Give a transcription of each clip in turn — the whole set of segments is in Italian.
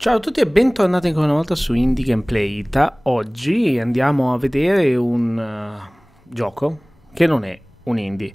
Ciao a tutti e bentornati ancora una volta su Indie Gameplay Ita. Oggi andiamo a vedere un uh, gioco che non è un indie.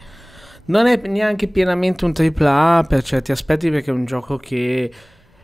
Non è neanche pienamente un AAA per certi aspetti perché è un gioco che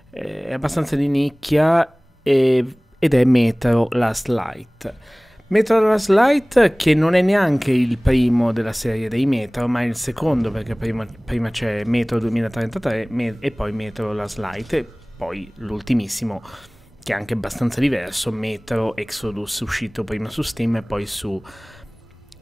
eh, è abbastanza di nicchia e, ed è Metro Last Light. Metro Last Light che non è neanche il primo della serie dei Metro ma è il secondo perché prima, prima c'è Metro 2033 me, e poi Metro Last Light poi l'ultimissimo che è anche abbastanza diverso, Metro Exodus uscito prima su Steam e poi su uh,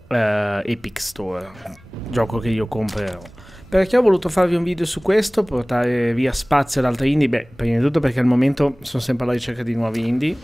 Epic Store, gioco che io comprerò. Perché ho voluto farvi un video su questo, portare via spazio ad altri indie? Beh, prima di tutto perché al momento sono sempre alla ricerca di nuovi indie.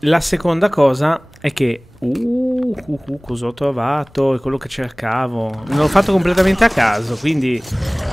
La seconda cosa è che... Uh, uh, uh, cosa ho trovato? È quello che cercavo. L'ho fatto completamente a caso, quindi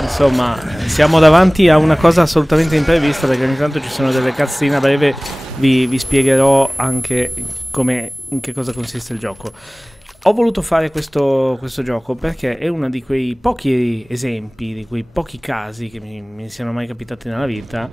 insomma siamo davanti a una cosa assolutamente imprevista perché ogni tanto ci sono delle cazzine a breve vi, vi spiegherò anche come, in che cosa consiste il gioco. Ho voluto fare questo, questo, gioco perché è uno di quei pochi esempi, di quei pochi casi che mi, mi siano mai capitati nella vita,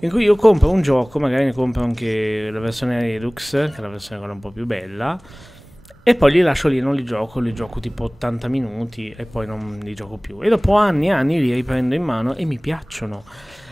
in cui io compro un gioco, magari ne compro anche la versione Redux, che è la versione quella un po' più bella, e poi li lascio lì, non li gioco, li gioco tipo 80 minuti e poi non li gioco più. E dopo anni e anni li riprendo in mano e mi piacciono.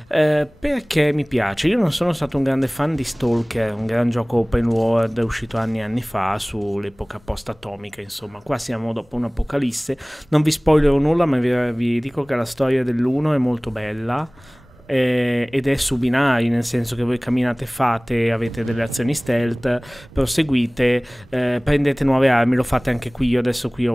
Eh, perché mi piace? Io non sono stato un grande fan di Stalker, un gran gioco open world uscito anni e anni fa sull'epoca post-atomica, insomma. Qua siamo dopo un'apocalisse. Non vi spoilerò nulla, ma vi, vi dico che la storia dell'1 è molto bella eh, ed è su binari, nel senso che voi camminate, fate, avete delle azioni stealth, proseguite, eh, prendete nuove armi, lo fate anche qui, io adesso qui ho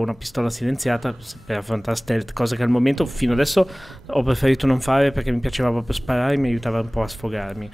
una pistola silenziata per affrontare stealth, cosa che al momento fino adesso ho preferito non fare perché mi piaceva proprio sparare mi aiutava un po' a sfogarmi.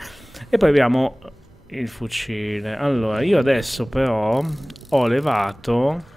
E poi abbiamo il fucile. Allora, io adesso però ho levato...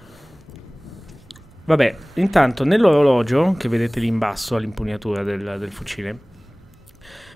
Vabbè, intanto nell'orologio, che vedete lì in basso all'impugnatura del, del fucile,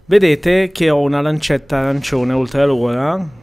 vedete che ho una lancetta arancione oltre all'ora.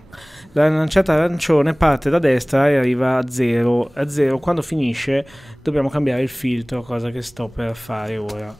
La lancetta arancione parte da destra e arriva a 0. A 0 quando finisce dobbiamo cambiare il filtro, cosa che sto per fare ora.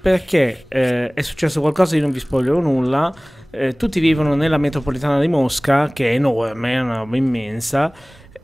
Perché eh, è successo qualcosa, io non vi spoilerò nulla. Eh, tutti vivono nella metropolitana di Mosca, che è enorme, è una roba immensa,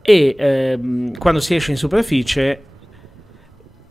e ehm, quando si esce in superficie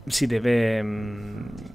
si deve... Mh, mm,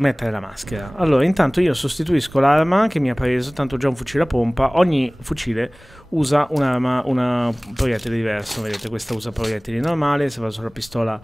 mettere la maschera. Allora, intanto io sostituisco l'arma che mi ha preso, tanto già un fucile a pompa. Ogni fucile usa un'arma, un proiettile diverso. Vedete, questa usa proiettili normali, se vado sulla pistola...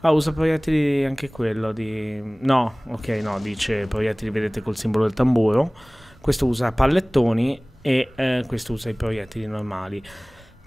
Ah, usa proiettili anche quello di... No, ok, no, dice proiettili, vedete, col simbolo del tamburo. Questo usa pallettoni e eh, questo usa i proiettili normali.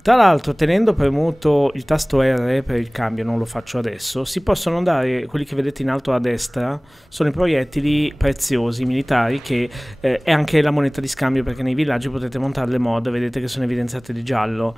Tra l'altro, tenendo premuto il tasto R per il cambio, non lo faccio adesso, si possono dare, quelli che vedete in alto a destra, sono i proiettili preziosi militari che eh, è anche la moneta di scambio perché nei villaggi potete montare le mod, vedete che sono evidenziate di giallo.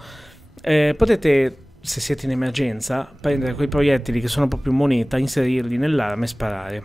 Eh, potete, se siete in emergenza, prendere quei proiettili che sono proprio moneta, inserirli nell'arma e sparare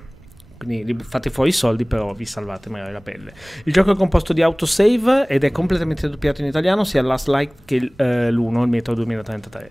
quindi fate fuori i soldi però vi salvate magari la pelle. Il gioco è composto di autosave ed è completamente doppiato in italiano sia Last Light che eh, l'1 il Metro 2033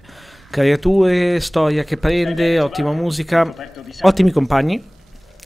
creature, storia che prende ottima musica ottimi compagni.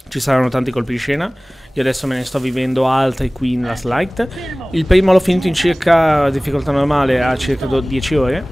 Ci saranno tanti colpi di scena. Io adesso me ne sto vivendo altri qui in Last Light. Il primo l'ho finito in circa difficoltà normale a circa 10 ore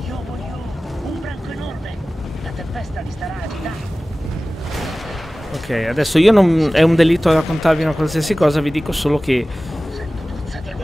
Ok, adesso io non... è un delitto raccontarvi una qualsiasi cosa, vi dico solo che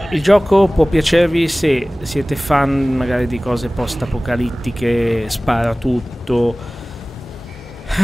il gioco può piacervi se siete fan magari di cose post-apocalittiche, spara tutto.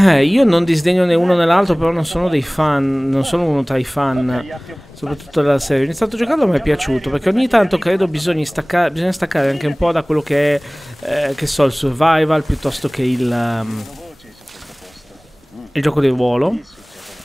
Eh, io non disdegno né uno né l'altro, però non sono dei fan, non sono uno tra i fan, soprattutto della serie. Ho iniziato a giocarlo e mi è piaciuto, perché ogni tanto credo bisogna staccare, bisogna staccare anche un po' da quello che è, eh, che so, il survival, piuttosto che il... Um, il gioco di ruolo,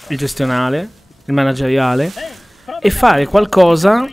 il gestionale, il manageriale e fare qualcosa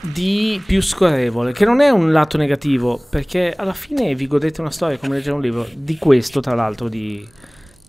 di più scorrevole, che non è un lato negativo, perché alla fine vi godete una storia come leggere un libro, di questo tra l'altro di,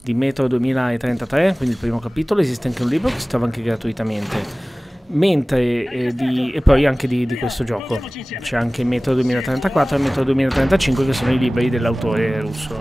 di Metro 2033, quindi il primo capitolo, esiste anche un libro che si trova anche gratuitamente. Mentre eh, di, e poi anche di, di, questo gioco. C'è anche Metro 2034 e Metro 2035 che sono i libri dell'autore russo.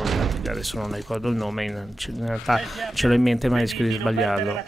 Adesso non ricordo il nome in, in, realtà ce l'ho in mente ma rischio di sbagliarlo.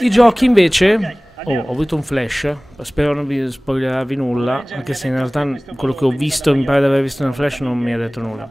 I giochi invece oh, ho avuto un flash. Spero non vi spoilerarvi nulla anche se in realtà quello che ho visto mi pare di aver visto nel flash non mi ha detto nulla.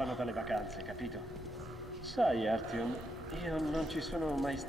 Sai Artyom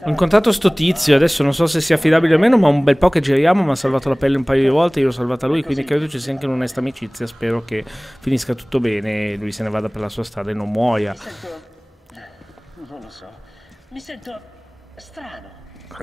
ho incontrato sto tizio, adesso non so se sia affidabile o meno, ma un bel po' che giriamo, mi ha salvato la pelle un paio di volte, io l'ho salvata lui, quindi credo ci sia anche un'onesta amicizia, spero che finisca tutto bene e lui se ne vada per la sua strada e non muoia. Mi sento... non lo so, mi sento strano.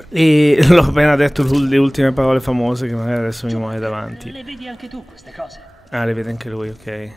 E l'ho appena detto le ultime parole famose che magari adesso mi muore davanti. Le vedi anche tu queste cose? Ah, le vede anche lui, ok.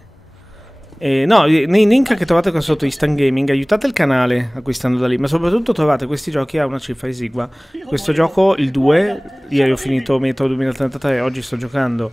Eh, no, nei link che trovate qua sotto Instant Gaming aiutate il canale acquistando da lì, ma soprattutto trovate questi giochi a una cifra esigua. Questo gioco, il 2, ieri ho finito Metro 2033, oggi sto giocando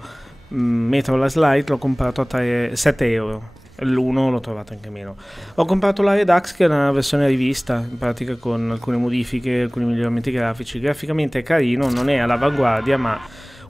mm, Metro Last Light, l'ho comprato a 3, 7 euro. L'1 l'ho trovato anche meno. Ho comprato la Redux che è una versione rivista, in pratica con alcune modifiche, alcuni miglioramenti grafici. Graficamente è carino, non è all'avanguardia, ma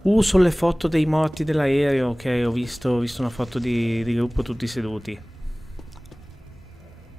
Uh, sono le foto dei morti dell'aereo. Ok, ho visto, ho visto, una foto di, di gruppo tutti seduti.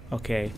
Ok.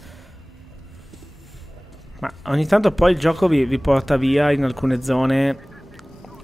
Ma ogni tanto poi il gioco vi, vi porta via in alcune zone.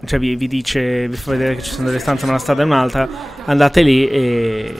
Cioè vi, vi, dice, vi fa vedere che ci sono delle stanze ma la strada è un'altra. Andate lì e...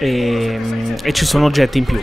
E, e ci sono oggetti in più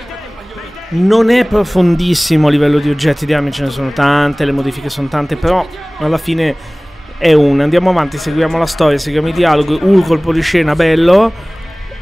non è profondissimo a livello di oggetti di armi, ce ne sono tante, le modifiche sono tante, però alla fine è un andiamo avanti, seguiamo la storia, seguiamo i dialoghi, uh, colpo di scena bello,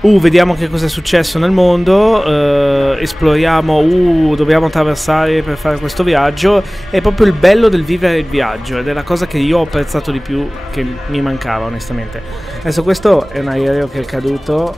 uh, vediamo che cosa è successo nel mondo, uh, esploriamo, uh, dobbiamo attraversare per fare questo viaggio, è proprio il bello del vivere il viaggio ed è la cosa che io ho apprezzato di più, che mi mancava onestamente. Adesso questo è un aereo che è caduto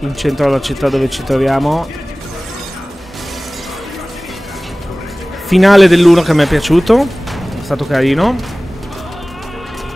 in centro alla città dove ci troviamo Finale dell'1 che mi è piaciuto, è stato carino.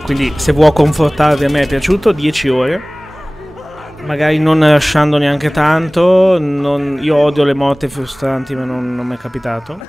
Quindi se vuoi confortarvi a me è piaciuto, 10 ore. Magari non lasciando neanche tanto, non, io odio le morte frustranti ma non, non mi è capitato.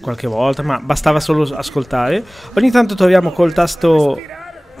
Qualche volta, ma bastava solo ascoltare. Ogni tanto troviamo col tasto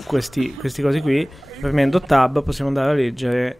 questi, questi cosi qui, premendo tab possiamo andare a leggere.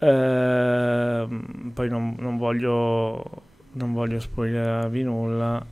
Ehm, poi non, non voglio non voglio spoilerarvi nulla.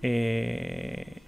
E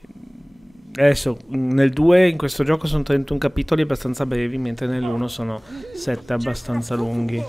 adesso nel 2 in questo gioco sono 31 capitoli abbastanza brevi mentre nell'1 sono 7 abbastanza lunghi.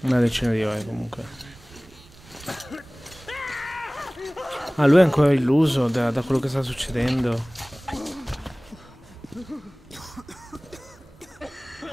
Una decina di ore comunque. Ah lui è ancora illuso da, da quello che sta succedendo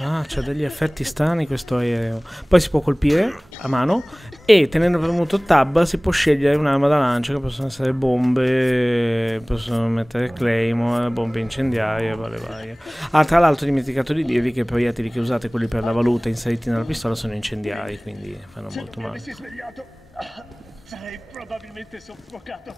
Ah, c'ha degli effetti strani questo aereo. Poi si può colpire a mano e tenendo premuto tab si può scegliere un'arma da lancio che possono essere bombe, possono mettere claymore, bombe incendiarie, varie varie. Ah, tra l'altro ho dimenticato di dirvi che i proiettili che usate, quelli per la valuta inseriti nella pistola, sono incendiari, quindi fanno molto male. Si svegliato, sarei probabilmente soffocato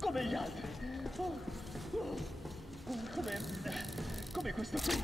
come gli altri. Come, come questo qui.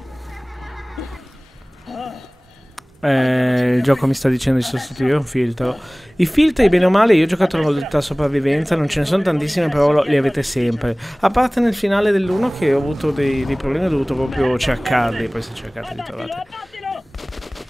Eh, il gioco mi sta dicendo di sostituire un filtro. I filtri, bene o male, io ho giocato la modalità sopravvivenza, non ce ne sono tantissime, però li avete sempre. A parte nel finale dell'1 che ho avuto dei, dei, problemi, ho dovuto proprio cercarli, poi se cercate li trovate.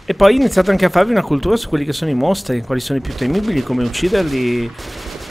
E poi iniziate anche a farvi una cultura su quelli che sono i mostri, quali sono i più temibili, come ucciderli.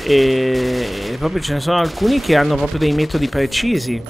E proprio ce ne sono alcuni che hanno proprio dei metodi precisi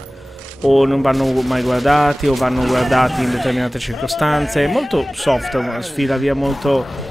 o non vanno mai guardati o vanno guardati in determinate circostanze. È molto soft, una sfida via molto...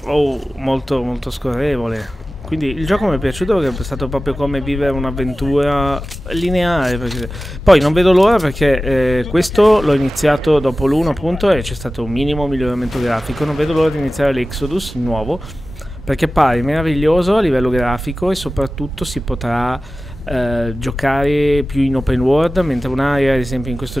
Oh, molto, molto scorrevole. Quindi il gioco mi è piaciuto perché è stato proprio come vivere un'avventura lineare. Perché... Poi non vedo l'ora perché eh, questo l'ho iniziato dopo l'1 appunto e c'è stato un minimo miglioramento grafico. Non vedo l'ora di iniziare l'Exodus, nuovo perché pare meraviglioso a livello grafico e soprattutto si potrà eh, giocare più in open world, mentre un'area, ad esempio in questo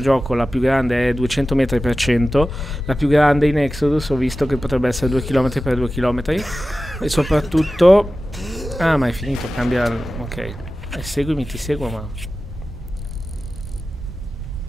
gioco, la più grande è 200 metri per 100, la più grande in Exodus ho visto che potrebbe essere 2 km per 2 km e soprattutto... Ah, ma è finito, cambia... ok. Eh, seguimi, ti seguo, ma...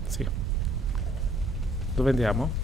Sì. Dove andiamo?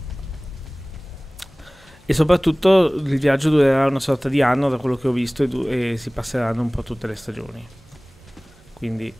E soprattutto il viaggio durerà una sorta di anno, da quello che ho visto, e, du- e si passeranno un po' tutte le stagioni. Quindi...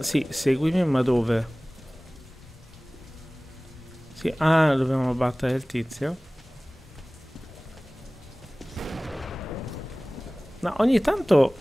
Sì, seguimi, ma dove? Sì, ah, dobbiamo battere il tizio. No, ogni tanto...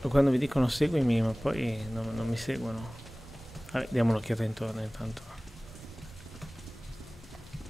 Quando vi dicono seguimi, ma poi non, non mi seguono. Vabbè, diamo un'occhiata intorno intanto.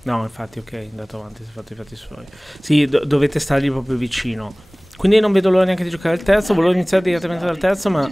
No, infatti, ok, è andato avanti, si è fatto i fatti suoi. Sì, do- dovete stargli proprio vicino. Quindi non vedo l'ora neanche di giocare il terzo, volevo iniziare direttamente dal terzo, ma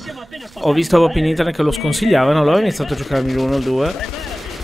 ho visto proprio in internet che lo sconsigliavano, allora ho iniziato a giocarmi l'1 il 2.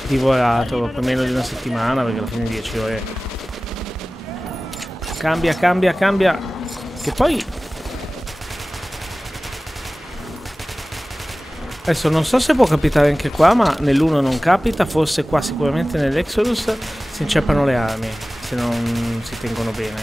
Divorato per meno di una settimana, perché alla fine 10 ore. Cambia, cambia, cambia. Che poi... Adesso non so se può capitare anche qua, ma nell'1 non capita, forse qua sicuramente nell'Exodus si inceppano le armi, se non si tengono bene.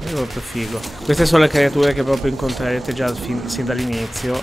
È proprio figo. Queste sono le creature che proprio incontrerete già fin, sin dall'inizio.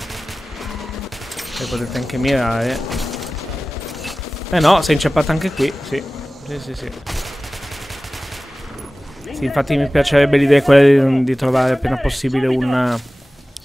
E potete anche mirare. Eh no, si è inceppata anche qui, sì. Sì, sì, sì. Sì, infatti mi piacerebbe l'idea quella di, di trovare appena possibile una,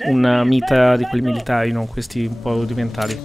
una mitra di quelli militari, non questi un po' rudimentali.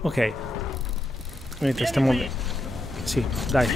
Ok. Vedete, stiamo... Sì, dai.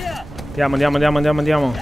Andiamo, andiamo, andiamo, andiamo, andiamo.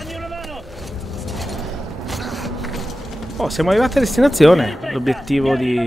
Oh, siamo arrivati a destinazione. L'obiettivo di...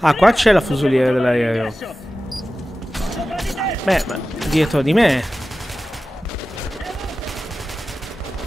Ah, qua c'è la fusoliera dell'aereo. Beh, ma dietro di me.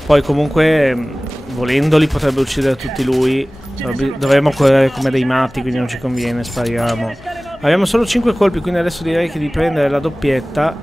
Poi comunque, mh, volendoli, potrebbe uccidere tutti lui. Dovremmo correre come dei matti, quindi non ci conviene, spariamo. Abbiamo solo 5 colpi, quindi adesso direi che di prendere la doppietta.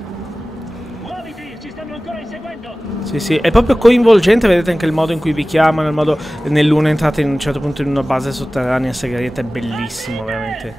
Muoviti, ci stanno ancora inseguendo. Sì, sì, è proprio coinvolgente, vedete anche il modo in cui vi chiamano, il modo nell'uno entrate in un certo punto in una base sotterranea segreta, è bellissimo, veramente.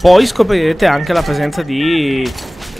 Poi scoprirete anche la presenza di,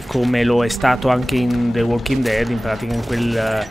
come lo è stato anche in The Walking Dead, in pratica in, quel,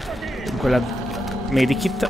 in quella medikit,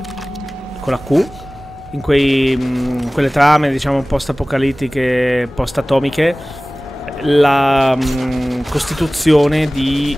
con la Q, in quei, mh, quelle trame, diciamo, post-apocalittiche, post-atomiche, la mh, costituzione di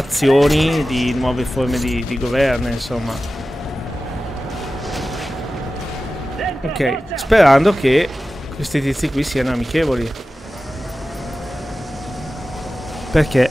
fazioni, di nuove forme di, di governo, insomma. Ok, sperando che questi tizi qui siano amichevoli. Perché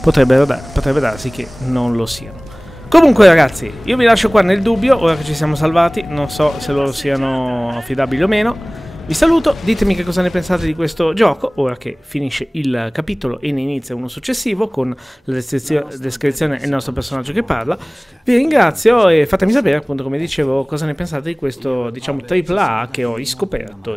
potrebbero da- potrebbe darsi che non lo siano. Comunque ragazzi, io vi lascio qua nel dubbio, ora che ci siamo salvati, non so se loro siano affidabili o meno. Vi saluto, ditemi che cosa ne pensate di questo gioco, ora che finisce il capitolo e ne inizia uno successivo con la descrizio- descrizione e il nostro personaggio che parla. Vi ringrazio e fatemi sapere appunto come dicevo cosa ne pensate di questo diciamo AAA che ho riscoperto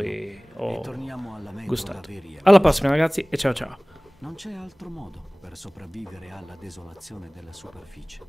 e ho gustato. Alla prossima ragazzi e ciao ciao. Non c'è altro modo per sopravvivere alla desolazione della superficie.